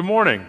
Good morning.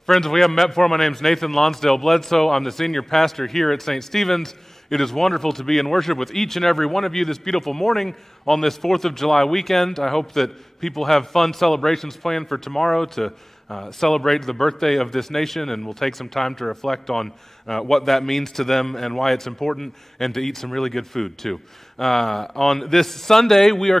Friends, if we haven't met before, my name is Nathan Lonsdale Bledsoe. I'm the senior pastor here at St. Stephen's. It is wonderful to be in worship with each and every one of you this beautiful morning on this 4th of July weekend. I hope that people have fun celebrations planned for tomorrow to uh, celebrate the birthday of this nation, and we'll take some time to reflect on uh, what that means to them and why it's important, and to eat some really good food, too. Uh, on this Sunday, we are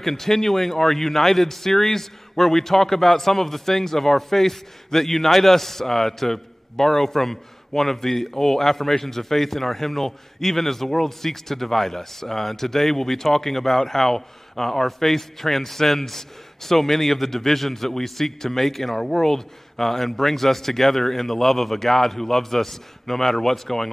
continuing our United series where we talk about some of the things of our faith that unite us, uh, to borrow from one of the old affirmations of faith in our hymnal, even as the world seeks to divide us. Uh, today we'll be talking about how uh, our faith transcends so many of the divisions that we seek to make in our world uh, and brings us together in the love of a God who loves us no matter what's going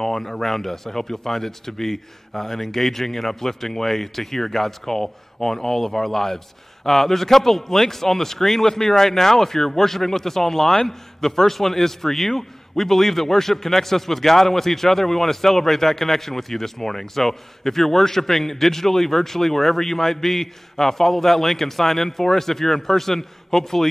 on around us. I hope you'll find it to be uh, an engaging and uplifting way to hear God's call on all of our lives. Uh, there's a couple links on the screen with me right now if you're worshiping with us online. The first one is for you. We believe that worship connects us with God and with each other. We want to celebrate that connection with you this morning. So if you're worshiping digitally, virtually, wherever you might be, uh, follow that link and sign in for us. If you're in person, hopefully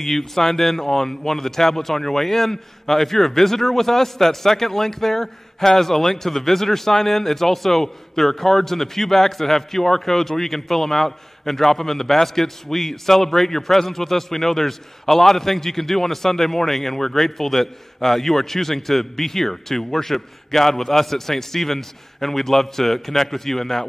you signed in on one of the tablets on your way in. Uh, if you're a visitor with us, that second link there has a link to the visitor sign in. It's also, there are cards in the pew backs that have QR codes where you can fill them out and drop them in the baskets. We celebrate your presence with us. We know there's a lot of things you can do on a Sunday morning, and we're grateful that uh, you are choosing to be here to worship God with us at St. Stephen's, and we'd love to connect with you in that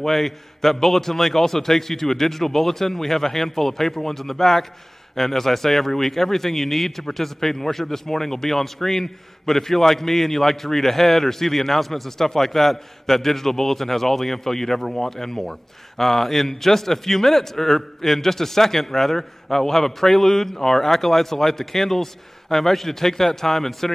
way. That bulletin link also takes you to a digital bulletin. We have a handful of paper ones in the back. And as I say every week, everything you need to participate in worship this morning will be on screen. But if you're like me and you like to read ahead or see the announcements and stuff like that, that digital bulletin has all the info you'd ever want and more. Uh, in just a few minutes, or in just a second, rather, uh, we'll have a prelude. Our acolytes will light the candles. I invite you to take that time and center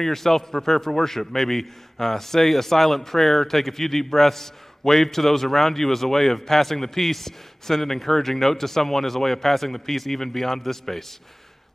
yourself and prepare for worship. Maybe uh, say a silent prayer, take a few deep breaths Wave to those around you as a way of passing the peace. Send an encouraging note to someone as a way of passing the peace even beyond this space.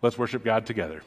Let's worship God together.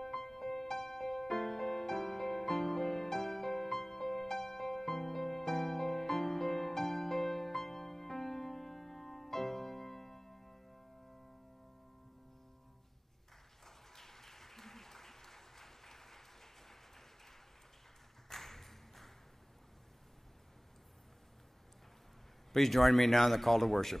Please join me now in the call to worship.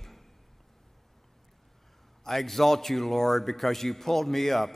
I exalt you, Lord, because you pulled me up.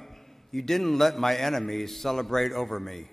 You didn't let my enemies celebrate over me.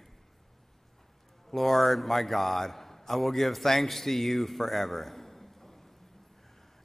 Lord, my God, I will give thanks to you forever.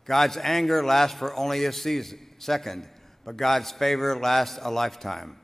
God's anger lasts for only a season, second, but God's favor lasts a lifetime.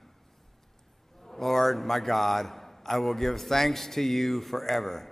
Lord, my God, I will give thanks to you forever.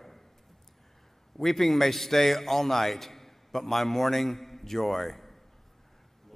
Weeping may stay all night, but my morning joy.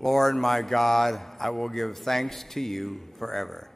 Lord my God, I will give thanks to you forever.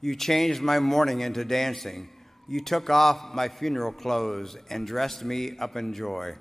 You changed my mourning into dancing. You took off my funeral clothes and dressed me up in joy,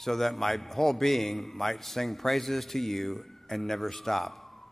so that my whole being might sing praises to you and never stop.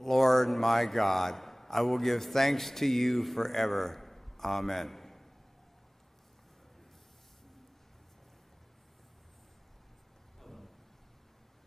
Lord my God, I will give thanks to you forever. Amen.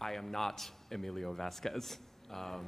I am not Emilio Vasquez. Um,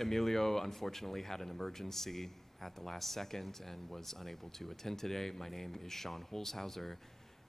Emilio unfortunately had an emergency at the last second and was unable to attend today. My name is Sean Holzhauser,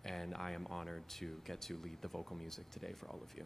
and I am honored to get to lead the vocal music today for all of you.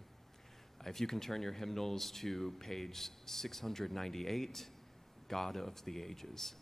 Uh, if you can turn your hymnals to page 698, God of the Ages.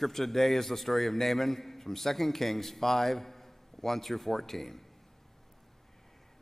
Scripture today is the story of Naaman from 2 Kings 5 1 through 14.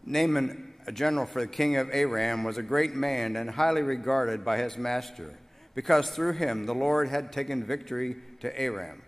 Naaman, a general for the king of Aram, was a great man and highly regarded by his master, because through him the Lord had taken victory to Aram.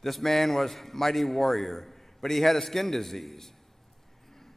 This man was mighty warrior, but he had a skin disease.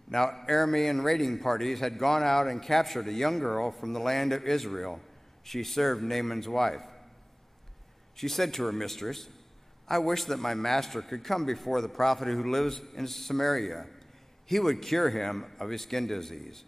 Now Aramean raiding parties had gone out and captured a young girl from the land of Israel. She served Naaman's wife. She said to her mistress, I wish that my master could come before the prophet who lives in Samaria. He would cure him of his skin disease.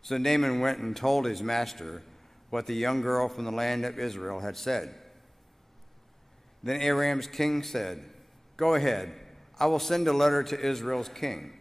So Naaman went and told his master what the young girl from the land of Israel had said. Then Aram's king said, Go ahead, I will send a letter to Israel's king.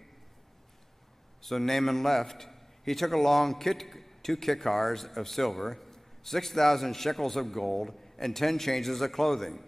So Naaman left. He took along kit, two kikkars of silver, 6,000 shekels of gold, and ten changes of clothing.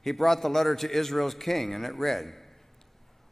He brought the letter to Israel's king, and it read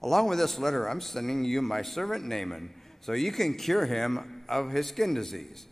Along with this letter, I'm sending you my servant Naaman, so you can cure him of his skin disease.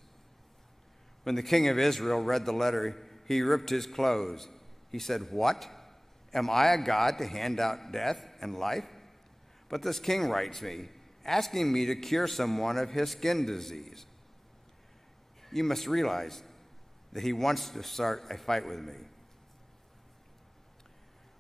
When the king of Israel read the letter, he ripped his clothes. He said, What? Am I a God to hand out death and life? But this king writes me, asking me to cure someone of his skin disease. You must realize that he wants to start a fight with me.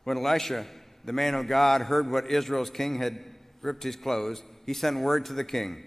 When Elisha, the man of God, heard what Israel's king had ripped his clothes, he sent word to the king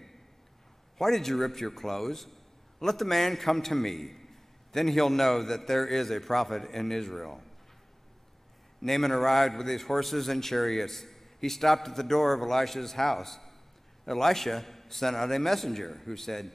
Why did you rip your clothes? Let the man come to me. Then he'll know that there is a prophet in Israel. Naaman arrived with his horses and chariots. He stopped at the door of Elisha's house. Elisha sent out a messenger who said,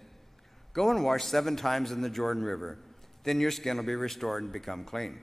Go and wash seven times in the Jordan River then your skin will be restored and become clean.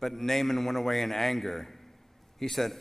But Naaman went away in anger. He said,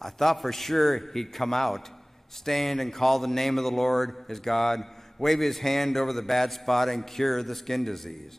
I thought for sure he'd come out, stand and call the name of the Lord his God, wave his hand over the bad spot, and cure the skin disease.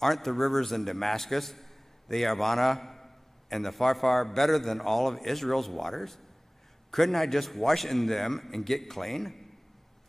Aren't the rivers in Damascus, the Abana, and the Pharpar better than all of Israel's waters? Couldn't I just wash in them and get clean?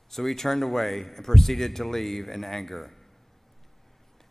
So he turned away and proceeded to leave in anger.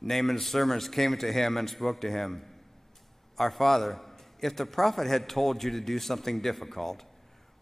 Naaman's servants came to him and spoke to him Our father, if the prophet had told you to do something difficult,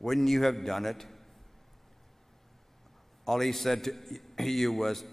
wouldn't you have done it? All he said to you was,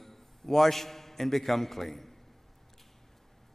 Wash and become clean.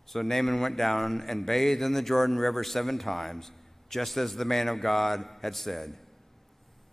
So Naaman went down and bathed in the Jordan River seven times, just as the man of God had said.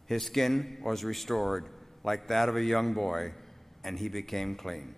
His skin was restored like that of a young boy, and he became clean.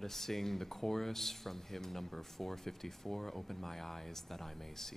Let us sing the chorus from hymn number 454 Open My Eyes That I May See.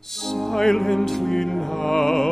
Silently now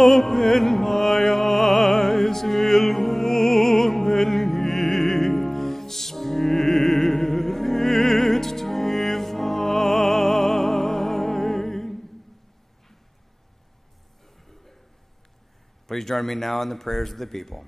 Open my eyes, illumine me, Spirit divine. Please join me now in the prayers of the people.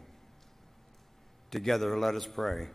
Together, let us pray.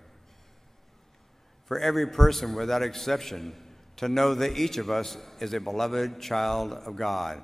For every person, without exception, to know that each of us is a beloved child of God.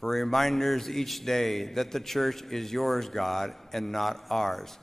For reminders each day that the church is yours, God, and not ours.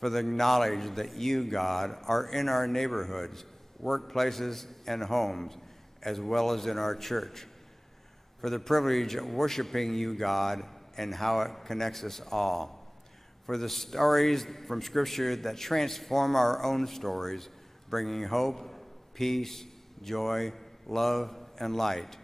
For the knowledge that you, God, are in our neighborhoods, workplaces, and homes, as well as in our church. For the privilege of worshiping you, God, and how it connects us all for the stories from Scripture that transform our own stories, bringing hope, peace, joy, love, and light.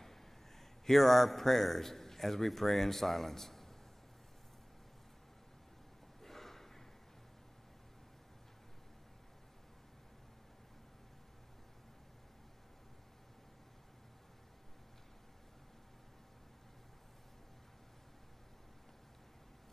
Hear our prayers as we pray in silence.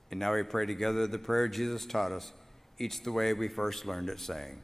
And now we pray together the prayer Jesus taught us, each the way we first learned it, saying,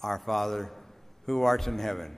Our Father, who art in heaven,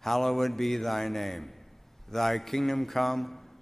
hallowed be thy name. Thy kingdom come,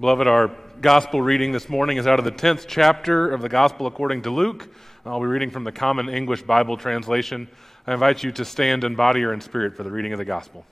Beloved, our gospel reading this morning is out of the 10th chapter of the Gospel according to Luke. Uh, I'll be reading from the Common English Bible translation. I invite you to stand in body or in spirit for the reading of the gospel.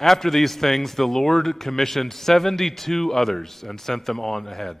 After these things, the Lord commissioned 72 others and sent them on ahead,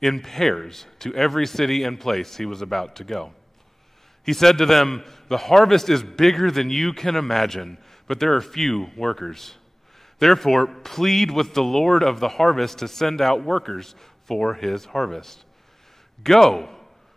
in pairs to every city and place he was about to go. He said to them, The harvest is bigger than you can imagine, but there are few workers. Therefore, plead with the Lord of the harvest to send out workers for his harvest. Go.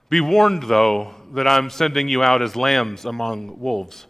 Be warned, though, that I'm sending you out as lambs among wolves.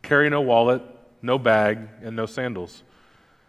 Carry no wallet, no bag, and no sandals.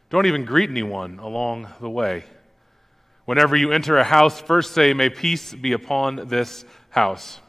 Don't even greet anyone along the way. Whenever you enter a house, first say, May peace be upon this house.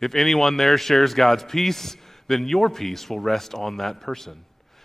If anyone there shares God's peace, then your peace will rest on that person.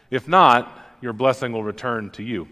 If not, your blessing will return to you.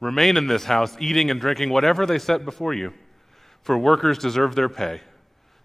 Remain in this house, eating and drinking whatever they set before you, for workers deserve their pay.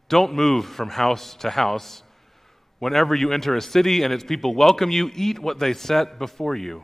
Don't move from house to house. Whenever you enter a city and its people welcome you, eat what they set before you.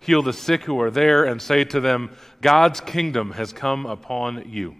Heal the sick who are there and say to them, God's kingdom has come upon you.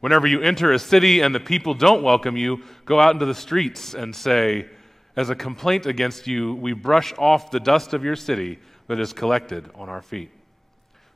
Whenever you enter a city and the people don't welcome you, go out into the streets and say, As a complaint against you, we brush off the dust of your city that is collected on our feet.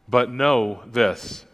But know this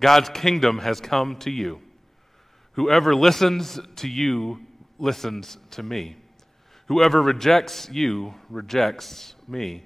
God's kingdom has come to you. Whoever listens to you listens to me. Whoever rejects you rejects me.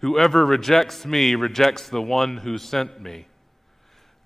Whoever rejects me rejects the one who sent me.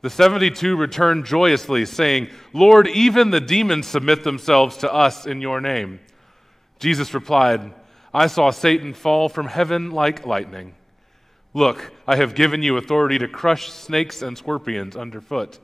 The 72 returned joyously, saying, Lord, even the demons submit themselves to us in your name. Jesus replied, I saw Satan fall from heaven like lightning. Look, I have given you authority to crush snakes and scorpions underfoot.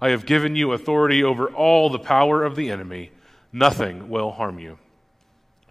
I have given you authority over all the power of the enemy. Nothing will harm you.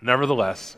Nevertheless,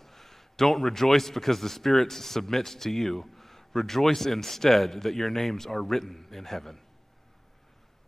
don't rejoice because the spirits submit to you. Rejoice instead that your names are written in heaven.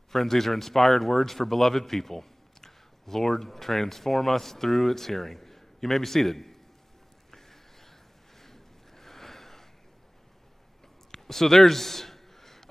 Friends, these are inspired words for beloved people. Lord, transform us through its hearing. You may be seated. So there's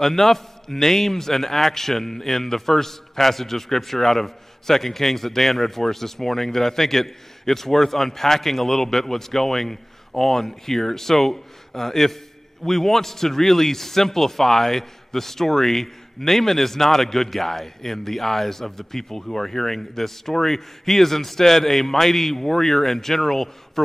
enough names and action in the first passage of Scripture out of Second Kings that Dan read for us this morning that I think it, it's worth unpacking a little bit what's going on here. So uh, if we want to really simplify the story Naaman is not a good guy in the eyes of the people who are hearing this story. He is instead a mighty warrior and general for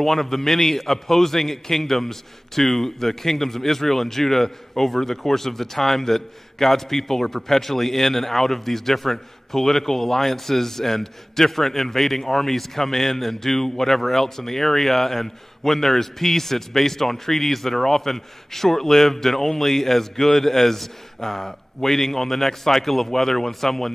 one of the many opposing kingdoms to the kingdoms of Israel and Judah over the course of the time that God's people are perpetually in and out of these different political alliances and different invading armies come in and do whatever else in the area. And when there is peace, it's based on treaties that are often short lived and only as good as uh, waiting on the next cycle of weather when someone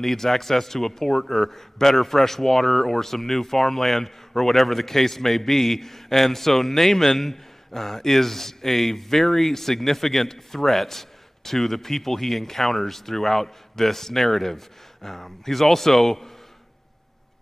needs access to a port or better fresh water or some new farmland or whatever the case may be. And so Naaman uh, is a very significant threat to the people he encounters throughout this narrative. Um, he's also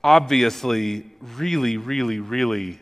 obviously really, really, really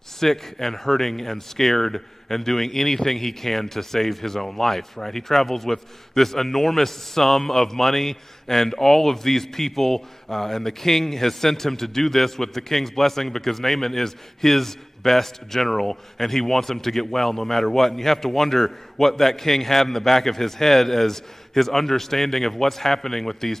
sick and hurting and scared and doing anything he can to save his own life, right? He travels with this enormous sum of money and all of these people, uh, and the king has sent him to do this with the king's blessing because Naaman is his best general and he wants him to get well no matter what. And you have to wonder what that king had in the back of his head as his understanding of what's happening with these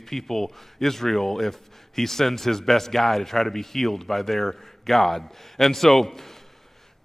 people, Israel, if he sends his best guy to try to be healed by their God. And so,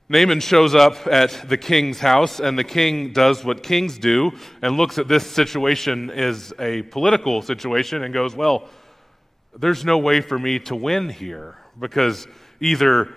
Naaman shows up at the king's house, and the king does what kings do and looks at this situation as a political situation and goes, Well, there's no way for me to win here because either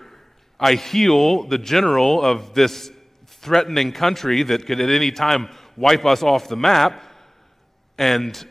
I heal the general of this threatening country that could at any time wipe us off the map and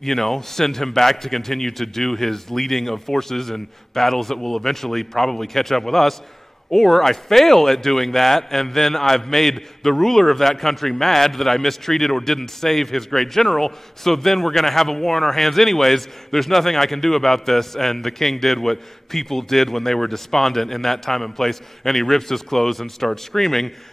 you know send him back to continue to do his leading of forces and battles that will eventually probably catch up with us or I fail at doing that, and then I've made the ruler of that country mad that I mistreated or didn't save his great general, so then we're going to have a war on our hands anyways. There's nothing I can do about this. And the king did what people did when they were despondent in that time and place, and he rips his clothes and starts screaming.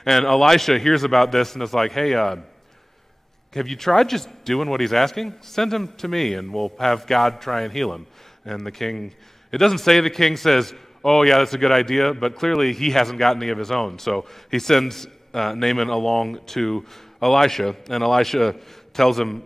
And Elisha hears about this and is like, hey, uh, have you tried just doing what he's asking? Send him to me, and we'll have God try and heal him. And the king, it doesn't say the king says, oh, yeah, that's a good idea, but clearly he hasn't got any of his own. So he sends uh, Naaman along to Elisha, and Elisha tells him,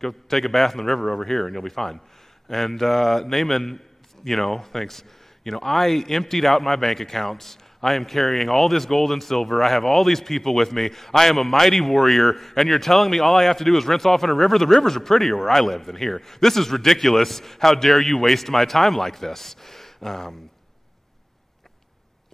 go take a bath in the river over here and you'll be fine. And uh, Naaman, you know, thinks, you know, I emptied out my bank accounts. I am carrying all this gold and silver. I have all these people with me. I am a mighty warrior, and you're telling me all I have to do is rinse off in a river? The rivers are prettier where I live than here. This is ridiculous. How dare you waste my time like this? Um,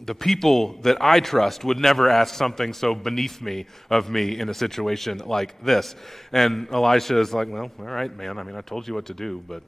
the people that I trust would never ask something so beneath me of me in a situation like this. And Elisha is like, well, all right, man. I mean, I told you what to do, but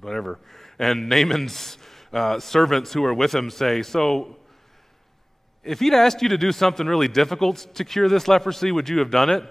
whatever. And Naaman's uh, servants who are with him say, so if he'd asked you to do something really difficult to cure this leprosy, would you have done it?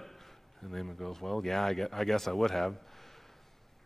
And Naaman goes, well, yeah, I guess I, guess I would have.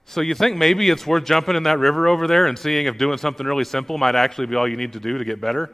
So you think maybe it's worth jumping in that river over there and seeing if doing something really simple might actually be all you need to do to get better?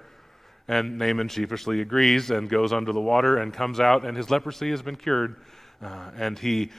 And Naaman sheepishly agrees and goes under the water and comes out, and his leprosy has been cured. Uh, and he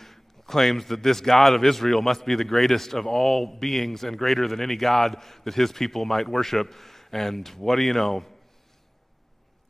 claims that this God of Israel must be the greatest of all beings and greater than any God that his people might worship. And what do you know?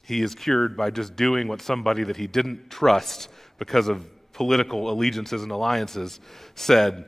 He is cured by just doing what somebody that he didn't trust because of political allegiances and alliances said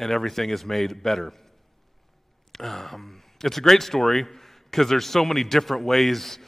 and everything is made better. Um, it's a great story because there's so many different ways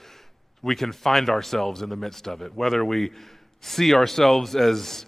we can find ourselves in the midst of it. Whether we see ourselves as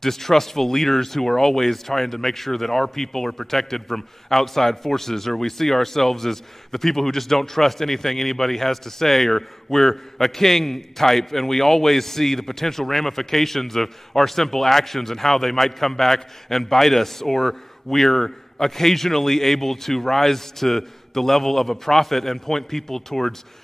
distrustful leaders who are always trying to make sure that our people are protected from outside forces, or we see ourselves as the people who just don't trust anything anybody has to say, or we're a king type and we always see the potential ramifications of our simple actions and how they might come back and bite us, or we're occasionally able to rise to the level of a prophet and point people towards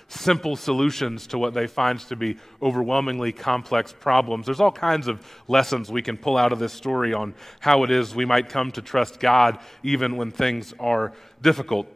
simple solutions to what they find to be overwhelmingly complex problems. There's all kinds of lessons we can pull out of this story on how it is we might come to trust God even when things are difficult.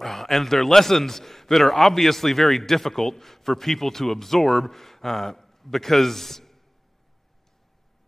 Uh, and they're lessons that are obviously very difficult for people to absorb uh, because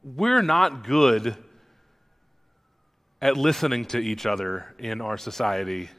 we're not good at listening to each other in our society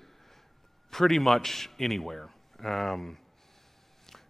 pretty much anywhere. Um,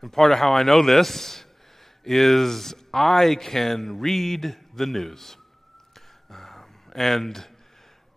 and part of how I know this is I can read the news. Um, and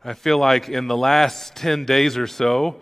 I feel like in the last 10 days or so,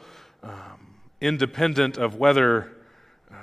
um, independent of whether um,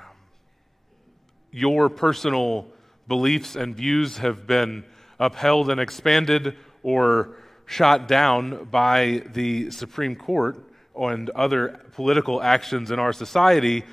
your personal beliefs and views have been upheld and expanded or shot down by the Supreme Court and other political actions in our society,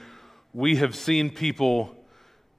we have seen people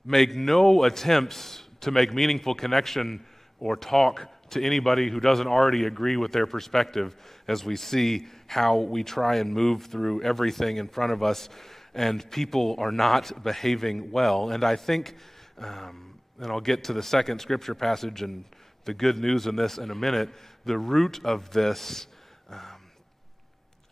make no attempts to make meaningful connection or talk to anybody who doesn't already agree with their perspective as we see how we try and move through everything in front of us and people are not behaving well. And I think, um, and I'll get to the second scripture passage and the good news in this in a minute the root of this um,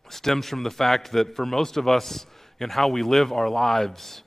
stems from the fact that for most of us, in how we live our lives,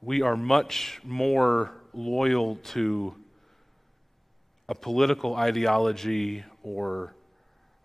we are much more loyal to a political ideology or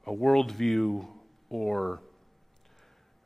a worldview or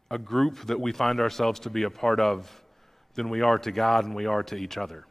a group that we find ourselves to be a part of than we are to God and we are to each other.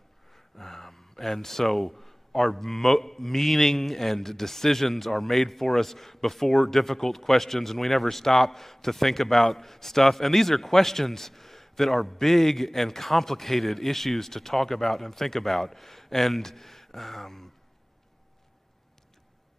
Um, and so our mo- meaning and decisions are made for us before difficult questions, and we never stop to think about stuff. And these are questions that are big and complicated issues to talk about and think about. And um,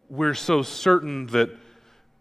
we're so certain that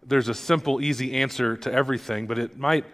there's a simple, easy answer to everything, but it might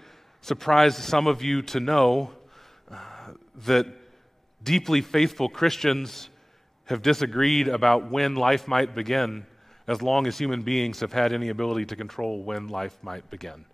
surprise some of you to know uh, that deeply faithful Christians have disagreed about when life might begin as long as human beings have had any ability to control when life might begin.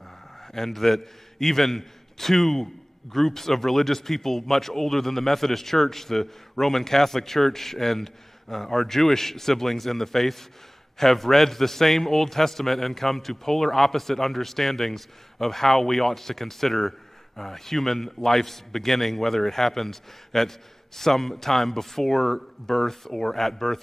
Uh, and that even two groups of religious people much older than the Methodist Church, the Roman Catholic Church, and uh, our Jewish siblings in the faith, have read the same Old Testament and come to polar opposite understandings of how we ought to consider uh, human life's beginning, whether it happens at some time before birth or at birth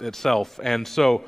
itself. And so,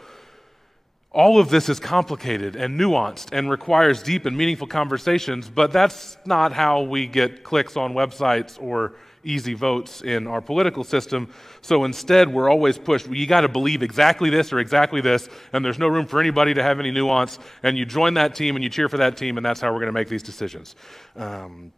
all of this is complicated and nuanced and requires deep and meaningful conversations, but that's not how we get clicks on websites or easy votes in our political system. So instead, we're always pushed, you got to believe exactly this or exactly this, and there's no room for anybody to have any nuance, and you join that team and you cheer for that team, and that's how we're going to make these decisions. Um,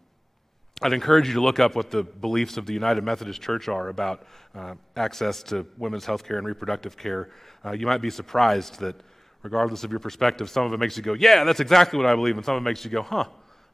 I'd encourage you to look up what the beliefs of the United Methodist Church are about uh, access to women's health care and reproductive care. Uh, you might be surprised that regardless of your perspective, some of it makes you go, yeah, that's exactly what I believe, and some of it makes you go, huh,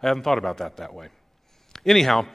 I haven't thought about that that way. Anyhow,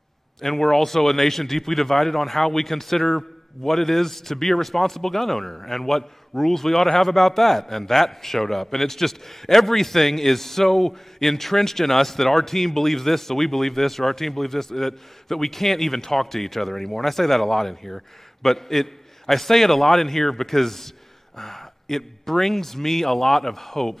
and we're also a nation deeply divided on how we consider what it is to be a responsible gun owner and what rules we ought to have about that. And that showed up. And it's just everything is so entrenched in us that our team believes this, so we believe this, or our team believes this, that, that we can't even talk to each other anymore. And I say that a lot in here. But it, I say it a lot in here because uh, it brings me a lot of hope,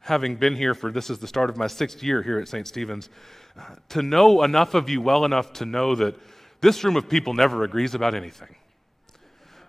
having been here for this is the start of my sixth year here at St. Stephen's, uh, to know enough of you well enough to know that this room of people never agrees about anything.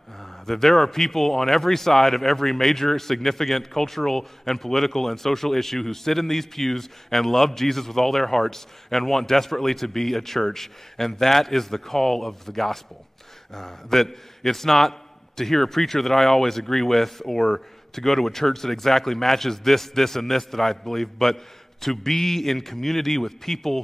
Uh, that there are people on every side of every major, significant cultural and political and social issue who sit in these pews and love Jesus with all their hearts and want desperately to be a church. And that is the call of the gospel. Uh, that it's not to hear a preacher that I always agree with or to go to a church that exactly matches this, this, and this that I believe, but to be in community with people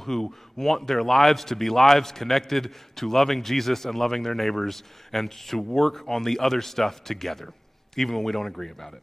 who want their lives to be lives connected to loving Jesus and loving their neighbors and to work on the other stuff together, even when we don't agree about it.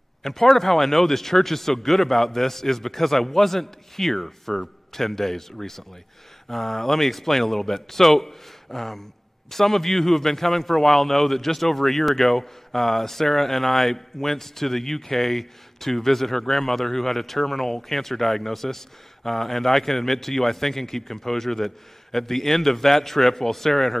And part of how I know this church is so good about this is because I wasn't here for 10 days recently. Uh, let me explain a little bit. So, um, some of you who have been coming for a while know that just over a year ago, uh, Sarah and I went to the UK to visit her grandmother who had a terminal cancer diagnosis. Uh, and I can admit to you, I think and keep composure, that at the end of that trip, while Sarah and her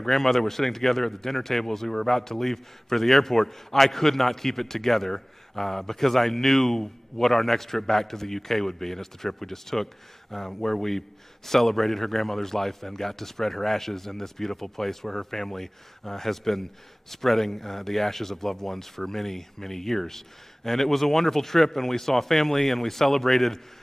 grandmother were sitting together at the dinner table as we were about to leave for the airport, I could not keep it together uh, because I knew what our next trip back to the UK would be. And it's the trip we just took, uh, where we celebrated her grandmother's life and got to spread her ashes in this beautiful place where her family uh, has been spreading uh, the ashes of loved ones for many, many years. And it was a wonderful trip, and we saw family, and we celebrated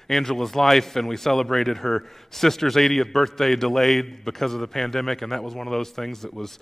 Angela's life, and we celebrated her sister's 80th birthday delayed because of the pandemic, and that was one of those things that was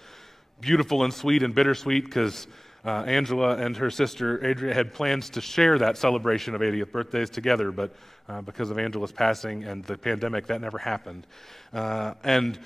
beautiful and sweet and bittersweet because uh, Angela and her sister Adria had plans to share that celebration of 80th birthdays together, but uh, because of Angela's passing and the pandemic, that never happened. Uh, and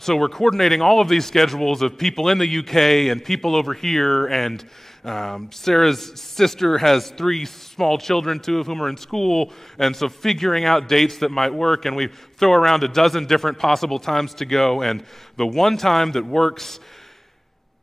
so we're coordinating all of these schedules of people in the UK and people over here. And um, Sarah's sister has three small children, two of whom are in school. And so figuring out dates that might work. And we throw around a dozen different possible times to go. And the one time that works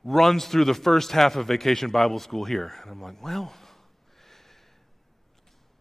runs through the first half of Vacation Bible School here. And I'm like, well,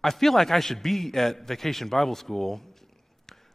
I feel like I should be at Vacation Bible School,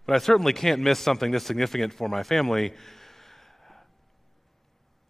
but I certainly can't miss something this significant for my family.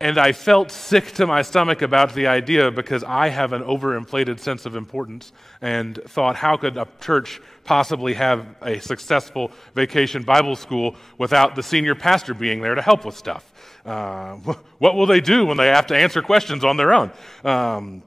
And I felt sick to my stomach about the idea because I have an overinflated sense of importance and thought, how could a church possibly have a successful vacation Bible school without the senior pastor being there to help with stuff? Uh, what will they do when they have to answer questions on their own? Um,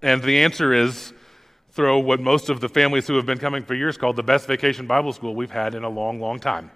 and the answer is throw what most of the families who have been coming for years called the best vacation Bible school we've had in a long, long time.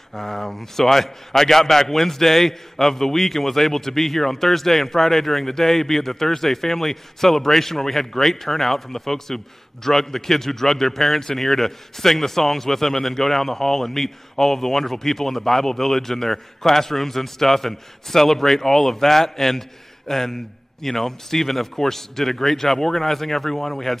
Um, so I, I got back Wednesday of the week and was able to be here on Thursday and Friday during the day, be at the Thursday family celebration where we had great turnout from the folks who drug, the kids who drugged their parents in here to sing the songs with them and then go down the hall and meet all of the wonderful people in the Bible village and their classrooms and stuff and celebrate all of that. And, and you know, Stephen, of course, did a great job organizing everyone. We had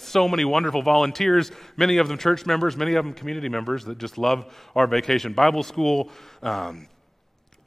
so many wonderful volunteers, many of them church members, many of them community members that just love our vacation Bible school. Um,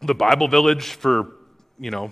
the Bible Village for, you know,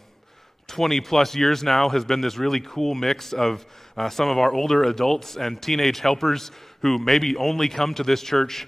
20 plus years now has been this really cool mix of uh, some of our older adults and teenage helpers who maybe only come to this church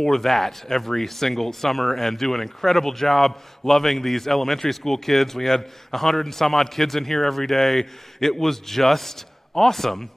for that every single summer and do an incredible job loving these elementary school kids. We had 100 and some odd kids in here every day. It was just awesome.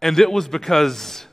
And it was because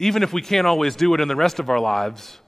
even if we can't always do it in the rest of our lives,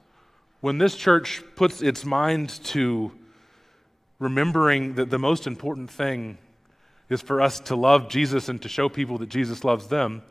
when this church puts its mind to remembering that the most important thing is for us to love Jesus and to show people that Jesus loves them,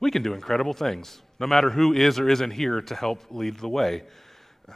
we can do incredible things, no matter who is or isn't here to help lead the way. Um,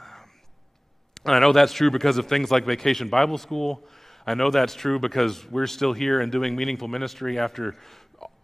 I know that's true because of things like Vacation Bible School. I know that's true because we're still here and doing meaningful ministry after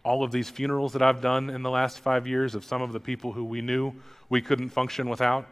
all of these funerals that I've done in the last five years of some of the people who we knew we couldn't function without.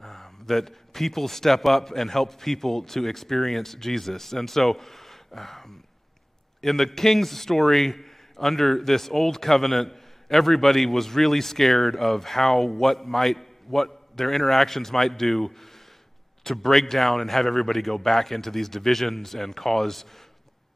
Um, that people step up and help people to experience Jesus. And so, um, in the king's story, under this old covenant, everybody was really scared of how what might what their interactions might do to break down and have everybody go back into these divisions and cause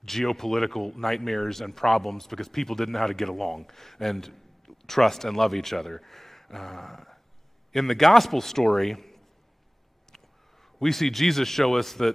geopolitical nightmares and problems because people didn't know how to get along and trust and love each other. Uh, in the gospel story, we see Jesus show us that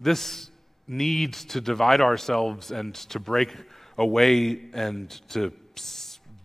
this needs to divide ourselves and to break away and to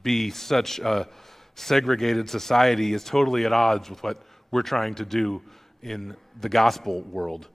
be such a segregated society is totally at odds with what we're trying to do in the gospel world.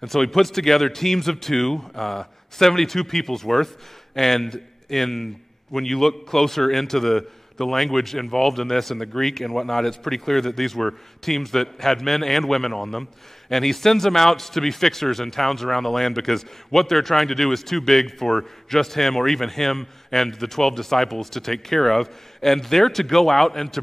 And so he puts together teams of two, uh, 72 people's worth. And in, when you look closer into the, the language involved in this and the Greek and whatnot, it's pretty clear that these were teams that had men and women on them. And he sends them out to be fixers in towns around the land because what they're trying to do is too big for just him or even him and the 12 disciples to take care of. And they're to go out and to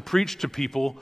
preach to people.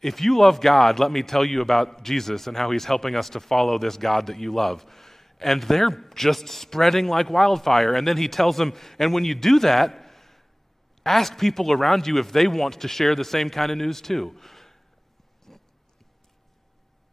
If you love God, let me tell you about Jesus and how he's helping us to follow this God that you love. And they're just spreading like wildfire. And then he tells them, and when you do that, ask people around you if they want to share the same kind of news too.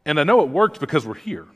And I know it worked because we're here.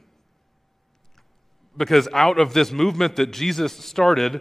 Because out of this movement that Jesus started,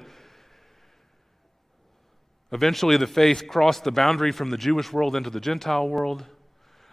eventually the faith crossed the boundary from the Jewish world into the Gentile world.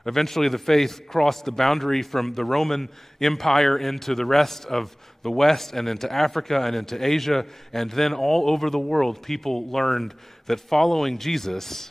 Eventually, the faith crossed the boundary from the Roman Empire into the rest of the West and into Africa and into Asia. And then all over the world, people learned that following Jesus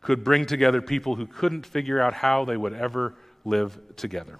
could bring together people who couldn't figure out how they would ever live together.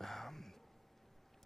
Um,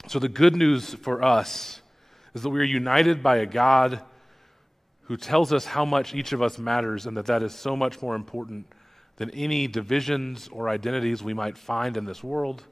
so, the good news for us is that we are united by a God who tells us how much each of us matters and that that is so much more important than any divisions or identities we might find in this world.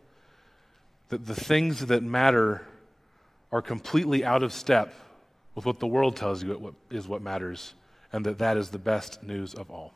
That the things that matter are completely out of step with what the world tells you is what matters, and that that is the best news of all.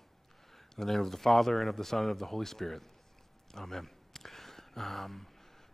In the name of the Father, and of the Son, and of the Holy Spirit. Amen. Um,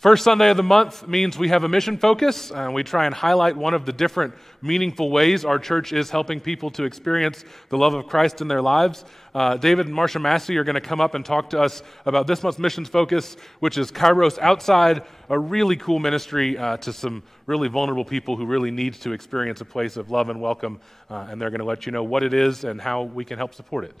First Sunday of the month means we have a mission focus, and we try and highlight one of the different meaningful ways our church is helping people to experience the love of Christ in their lives. Uh, David and Marcia Massey are going to come up and talk to us about this month's missions focus, which is Kairos Outside, a really cool ministry uh, to some really vulnerable people who really need to experience a place of love and welcome, uh, and they're going to let you know what it is and how we can help support it.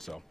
So.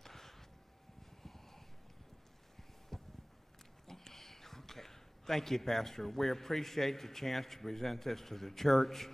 Thank you, Pastor. We appreciate the chance to present this to the church.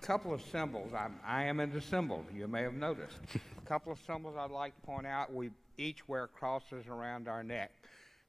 A couple of symbols. I'm, I am into symbols, you may have noticed. A couple of symbols I'd like to point out. We each wear crosses around our neck.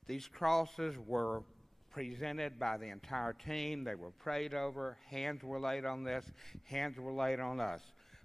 These crosses were presented by the entire team. They were prayed over. Hands were laid on this. Hands were laid on us.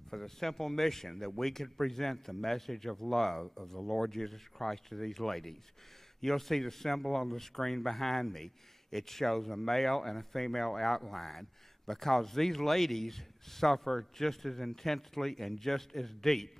for the simple mission that we could present the message of love of the Lord Jesus Christ to these ladies. You'll see the symbol on the screen behind me. It shows a male and a female outline because these ladies suffer just as intensely and just as deep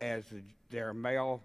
as their male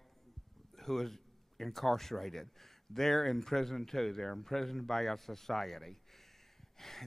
who is incarcerated. They're in prison too. They're imprisoned by our society.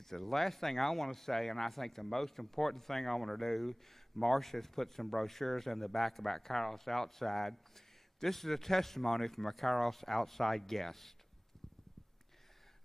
The last thing I want to say, and I think the most important thing I want to do, Marcia's put some brochures in the back about Kairos Outside. This is a testimony from a Kairos Outside guest.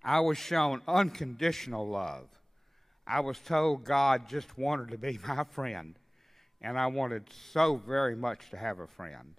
I was shown unconditional love. I was told God just wanted to be my friend, and I wanted so very much to have a friend.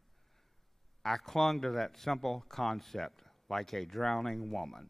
I clung to that simple concept like a drowning woman.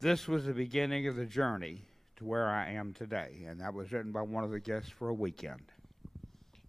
This was the beginning of the journey to where I am today, and that was written by one of the guests for a weekend.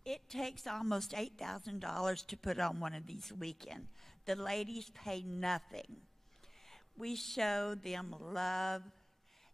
It takes almost $8,000 to put on one of these weekends. The ladies pay nothing. We show them love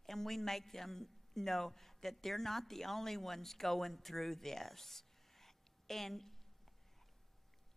and we make them know that they're not the only ones going through this. And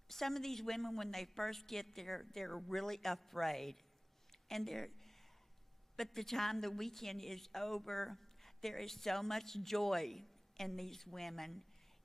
some of these women, when they first get there, they're really afraid. And they're, but the time the weekend is over, there is so much joy in these women.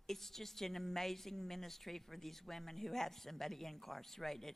It's just an amazing ministry for these women who have somebody incarcerated.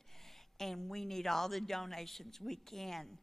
And we need all the donations we can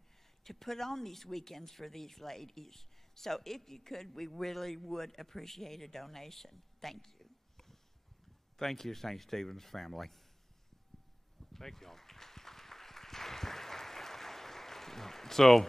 to put on these weekends for these ladies. So if you could, we really would appreciate a donation. Thank you. Thank you, St. Stephen's family. Thank you all. So,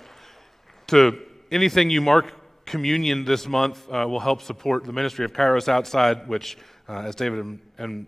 to anything you mark communion this month uh, will help support the ministry of Kairos Outside, which, uh, as David and, and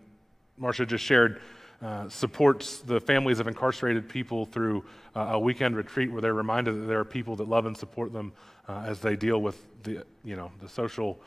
Marcia just shared, uh, supports the families of incarcerated people through uh, a weekend retreat where they're reminded that there are people that love and support them uh, as they deal with the, you know, the social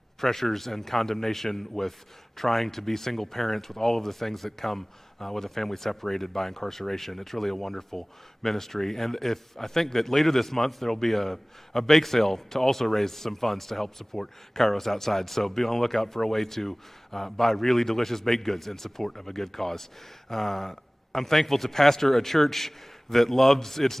pressures and condemnation with trying to be single parents with all of the things that come uh, with a family separated by incarceration. It's really a wonderful ministry. And if I think that later this month there will be a, a bake sale to also raise some funds to help support Kairos outside. So be on the lookout for a way to uh, buy really delicious baked goods in support of a good cause. Uh, I'm thankful to pastor a church that loves its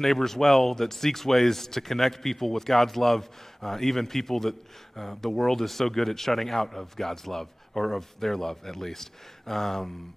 neighbors well, that seeks ways to connect people with God's love, uh, even people that uh, the world is so good at shutting out of God's love, or of their love at least. Um,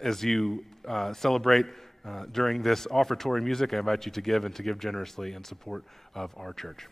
as you uh, celebrate uh, during this offertory music, I invite you to give and to give generously in support of our church.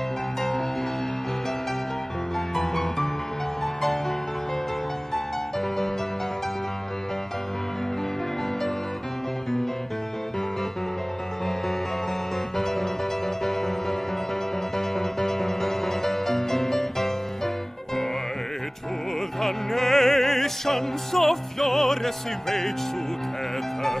Wage together.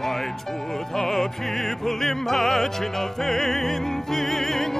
Why do the people imagine a vain thing?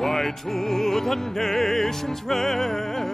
Why do the nations rage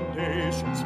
the nations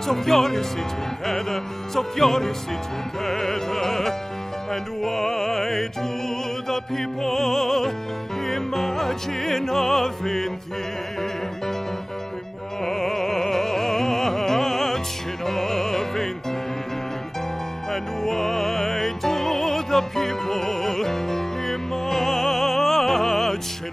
so furiously together, so furiously together? And why do the people imagine a vain thing?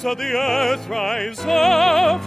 Kings of the earth rise up,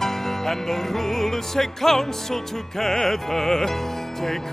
and the rulers take counsel together. Take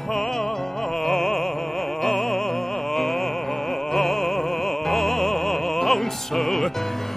counsel,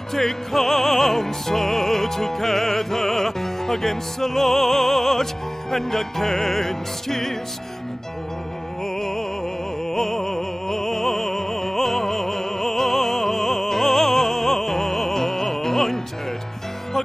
take counsel together against the Lord and against his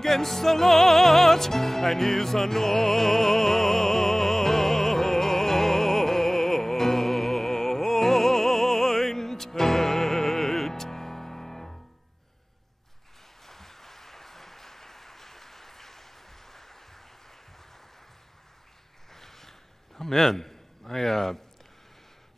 against the Lord and his anointed.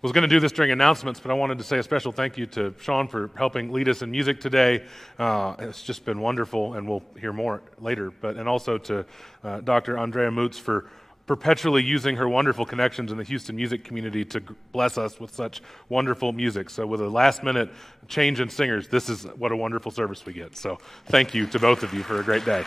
Was going to do this during announcements, but I wanted to say a special thank you to Sean for helping lead us in music today. Uh, it's just been wonderful, and we'll hear more later. But and also to uh, Dr. Andrea Moots for perpetually using her wonderful connections in the Houston music community to bless us with such wonderful music. So, with a last minute change in singers, this is what a wonderful service we get. So, thank you to both of you for a great day.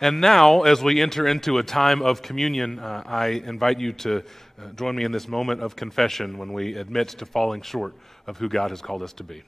And now, as we enter into a time of communion, uh, I invite you to uh, join me in this moment of confession when we admit to falling short of who God has called us to be.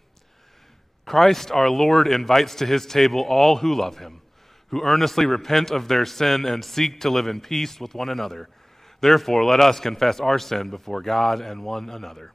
Christ our Lord invites to his table all who love him, who earnestly repent of their sin and seek to live in peace with one another. Therefore, let us confess our sin before God and one another.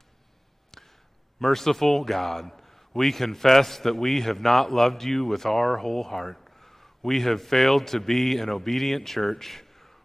Merciful God, we confess that we have not loved you with our whole heart. We have failed to be an obedient church.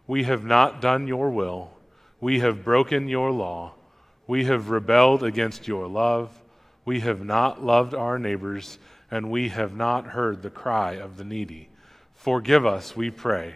We have not done your will. We have broken your law. We have rebelled against your love. We have not loved our neighbors, and we have not heard the cry of the needy. Forgive us, we pray.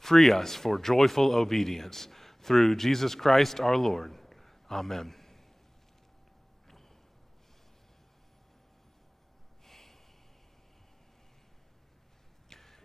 Free us for joyful obedience. Through Jesus Christ our Lord. Amen.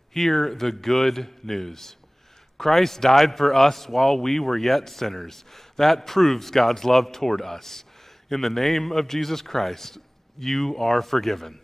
Hear the good news. Christ died for us while we were yet sinners. That proves God's love toward us. In the name of Jesus Christ, you are forgiven.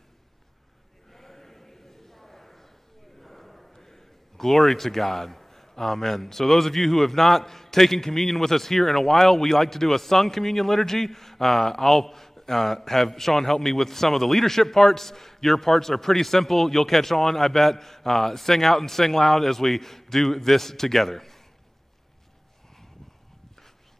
Glory to God. Amen. So, those of you who have not taken communion with us here in a while, we like to do a sung communion liturgy. Uh, I'll uh, have Sean help me with some of the leadership parts. Your parts are pretty simple. You'll catch on, I bet. Uh, sing out and sing loud as we do this together.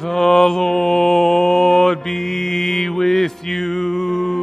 The Lord be with you.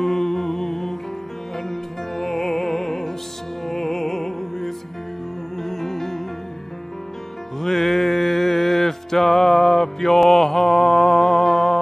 Lift up your heart.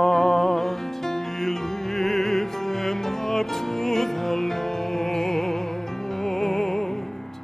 We lift them up to the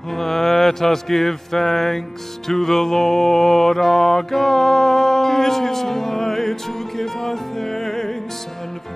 Lord. Let us give thanks to the Lord our God. It is right to give our thanks and praise.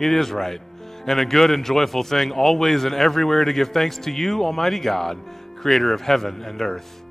It is right, and a good and joyful thing, always and everywhere to give thanks to you, Almighty God, creator of heaven and earth.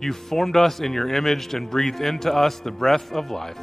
You formed us in your image and breathed into us the breath of life.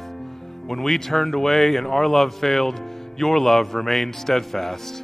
When we turned away and our love failed, your love remained steadfast.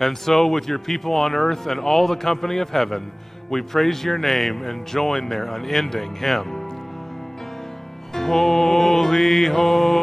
And so, with your people on earth and all the company of heaven, we praise your name and join their unending hymn. Holy, holy,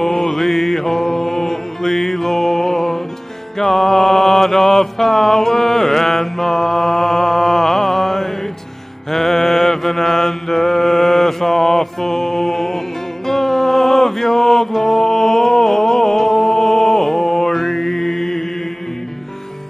full of your glory.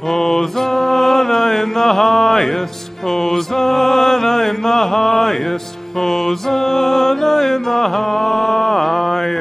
Hosanna in the highest, Hosanna in the highest, Hosanna in the highest.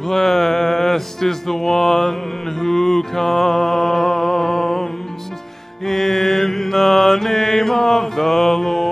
Blessed is the one who comes in the name of the Lord.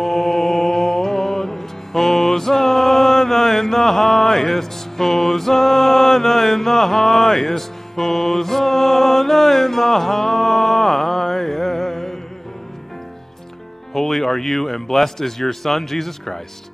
Highest, Hosanna in the highest, Hosanna in the highest. Holy are you, and blessed is your Son, Jesus Christ.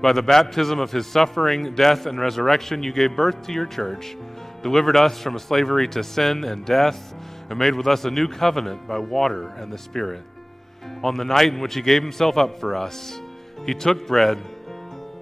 By the baptism of his suffering, death, and resurrection, you gave birth to your church, delivered us from a slavery to sin and death, and made with us a new covenant by water and the Spirit. On the night in which he gave himself up for us, he took bread,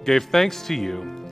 gave thanks to you,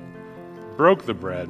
broke the bread,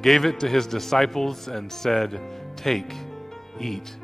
gave it to his disciples, and said, Take, eat.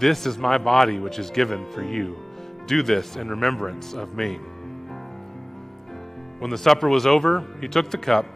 This is my body, which is given for you. Do this in remembrance of me. When the supper was over, he took the cup,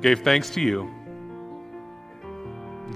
gave thanks to you,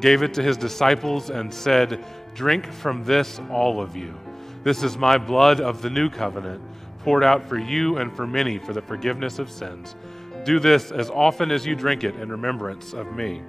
gave it to his disciples, and said, Drink from this, all of you. This is my blood of the new covenant, poured out for you and for many for the forgiveness of sins. Do this as often as you drink it in remembrance of me.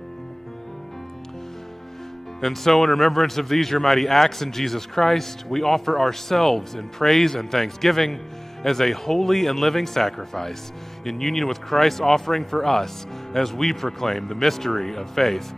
And so, in remembrance of these your mighty acts in Jesus Christ, we offer ourselves in praise and thanksgiving as a holy and living sacrifice in union with Christ's offering for us as we proclaim the mystery of faith.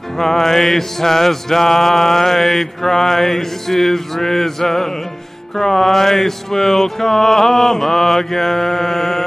Christ has died, Christ is risen, Christ will come again.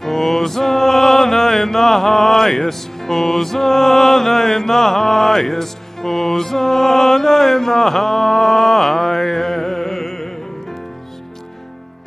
Hosanna in the highest, Hosanna in the highest, Hosanna in the highest.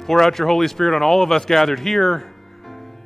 Pour out your Holy Spirit on all of us gathered here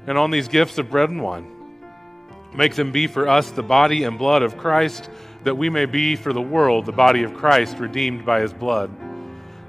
and on these gifts of bread and wine. Make them be for us the body and blood of Christ, that we may be for the world the body of Christ, redeemed by his blood.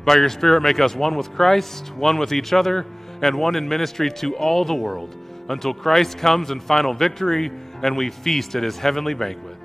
By your Spirit, make us one with Christ, one with each other, and one in ministry to all the world, until Christ comes in final victory and we feast at his heavenly banquet.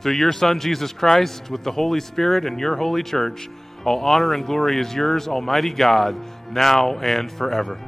Through your Son, Jesus Christ, with the Holy Spirit and your holy church, all honor and glory is yours, Almighty God, now and forever.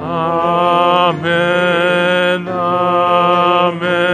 Amen. Amen.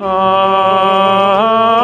Amen.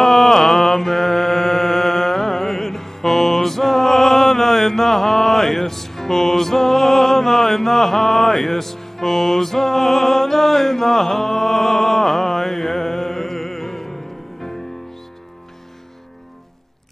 Highest. Hosanna in the highest. Hosanna in the highest.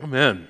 Amen.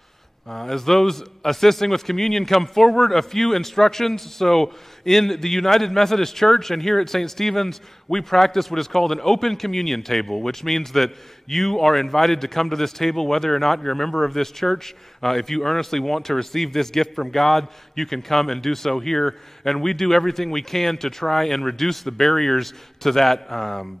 Uh, as those assisting with communion come forward, a few instructions. So, in the United Methodist Church and here at St. Stephen's, we practice what is called an open communion table, which means that you are invited to come to this table whether or not you're a member of this church. Uh, if you earnestly want to receive this gift from God, you can come and do so here. And we do everything we can to try and reduce the barriers to that. Um,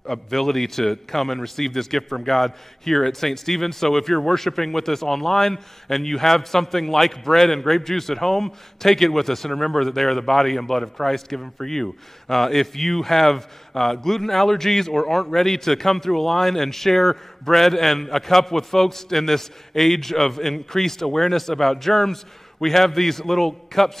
ability to come and receive this gift from God here at St. Stephen's. So if you're worshiping with us online and you have something like bread and grape juice at home, take it with us and remember that they are the body and blood of Christ given for you. Uh, if you have uh, gluten allergies or aren't ready to come through a line and share bread and a cup with folks in this age of increased awareness about germs, we have these little cups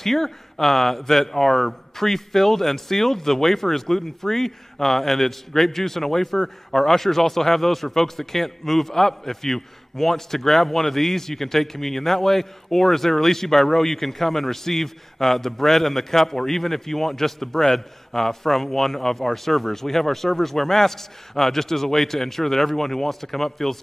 here uh, that are pre filled and sealed. The wafer is gluten free uh, and it's grape juice and a wafer. Our ushers also have those for folks that can't move up. If you wants to grab one of these, you can take communion that way. Or as they release you by row, you can come and receive uh, the bread and the cup, or even if you want just the bread uh, from one of our servers. We have our servers wear masks uh, just as a way to ensure that everyone who wants to come up feels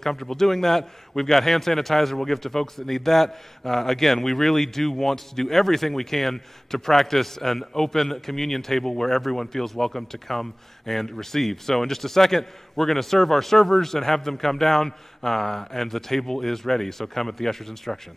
comfortable doing that. We've got hand sanitizer we'll give to folks that need that. Uh, again, we really do want to do everything we can to practice an open communion table where everyone feels welcome to come and receive. So, in just a second, we're going to serve our servers and have them come down, uh, and the table is ready. So, come at the usher's instruction.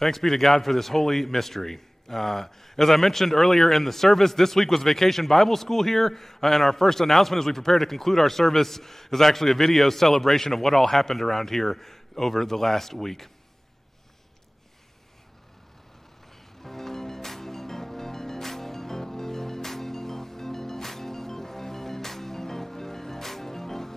Thanks be to God for this holy mystery. Uh, as I mentioned earlier in the service, this week was Vacation Bible School here, uh, and our first announcement as we prepare to conclude our service is actually a video celebration of what all happened around here over the last week.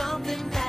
Something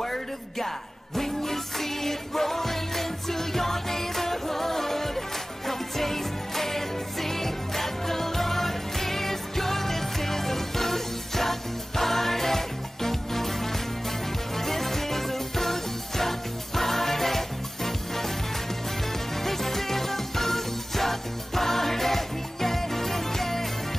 word of God.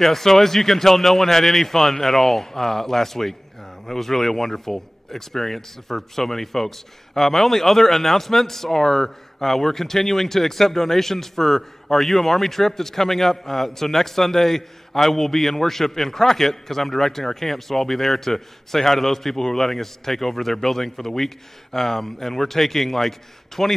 Yeah, so as you can tell, no one had any fun at all uh, last week. Uh, it was really a wonderful experience for so many folks. Uh, my only other announcements are uh, we're continuing to accept donations for our UM Army trip that's coming up. Uh, so next Sunday, I will be in worship in Crockett because I'm directing our camp, so I'll be there to say hi to those people who are letting us take over their building for the week. Um, and we're taking like 20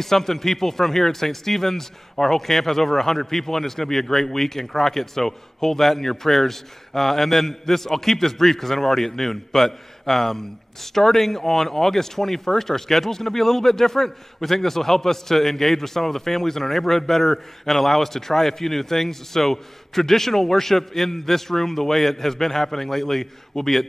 something people from here at St. Stephen's. Our whole camp has over 100 people, and it's going to be a great week in Crockett, so hold that in your prayers. Uh, and then this, I'll keep this brief because know we're already at noon, but um, starting on August 21st, our schedule is going to be a little bit different. We think this will help us to engage with some of the families in our neighborhood better and allow us to try a few new things. So, traditional worship in this room, the way it has been happening lately, will be at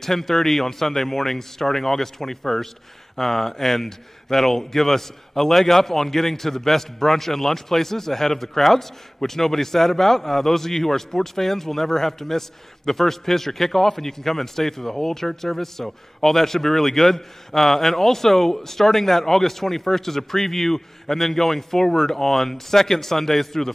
10:30 on Sunday mornings, starting August 21st. Uh, and that'll give us a leg up on getting to the best brunch and lunch places ahead of the crowds, which nobody's sad about. Uh, those of you who are sports fans will never have to miss the first pitch or kickoff, and you can come and stay through the whole church service. So all that should be really good. Uh, and also, starting that August 21st is a preview, and then going forward on second Sundays through the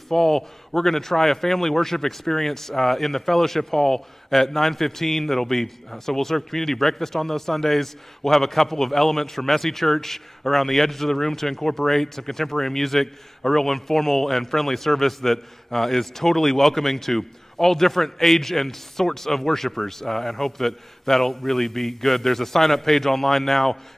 fall, we're going to try a family worship experience uh, in the fellowship hall at 9:15. That'll be uh, so we'll serve community breakfast on those Sundays. We'll have a couple of elements for Messy Church around the edges of the room to incorporate some contemporary music, a real informal and friendly service that uh, is totally welcoming to all different age and sorts of worshipers uh, and hope that that'll really be good. There's a sign up page online now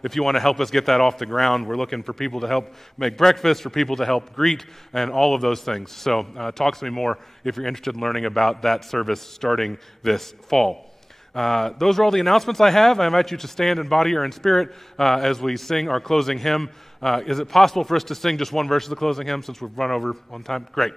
if you want to help us get that off the ground. We're looking for people to help make breakfast, for people to help greet, and all of those things. So, uh, talk to me more if you're interested in learning about that service starting this fall. Uh, those are all the announcements I have. I invite you to stand in body or in spirit uh, as we sing our closing hymn. Uh, is it possible for us to sing just one verse of the closing hymn since we've run over on time? Great.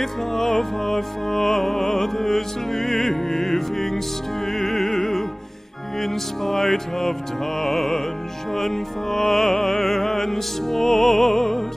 faith of our fathers living still, in spite of dungeon, fire, and sword.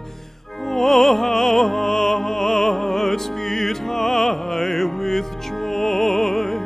Oh, how our hearts beat high with joy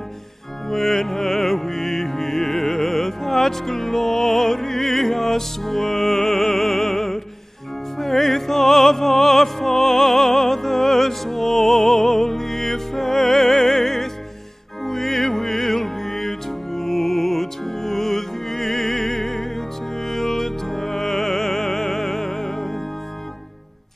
whenever we hear that glorious word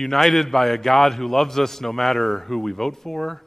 united by a God who loves us no matter who we vote for,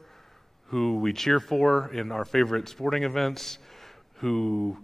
who we cheer for in our favorite sporting events, who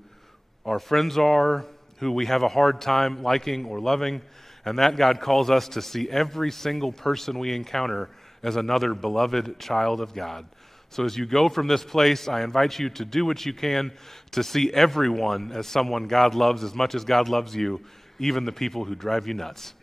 our friends are, who we have a hard time liking or loving, and that God calls us to see every single person we encounter as another beloved child of God. So as you go from this place, I invite you to do what you can to see everyone as someone God loves as much as God loves you, even the people who drive you nuts.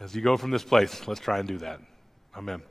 As you go from this place, let's try and do that. Amen.